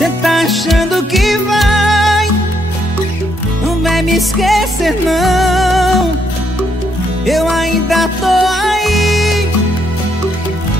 Cê tá achando que vai? Não vai me esquecer não. Eu ainda tô aí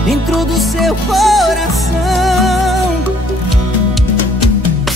Dentro do seu coração.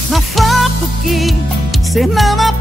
Na foto que cê não apagou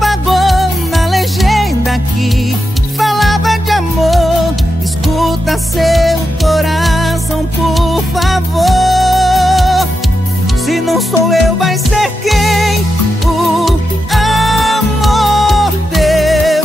não sou eu, vai ser quem? O amor teu.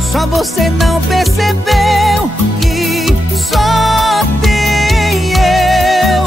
Só você não percebeu que só tem eu.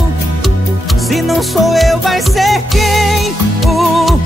Se não sou eu, vai ser quem? O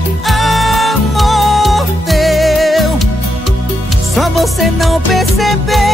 amor teu. Só você não percebeu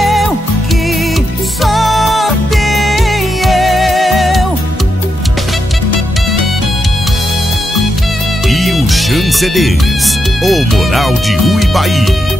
CDs, o Moral de Uibaí.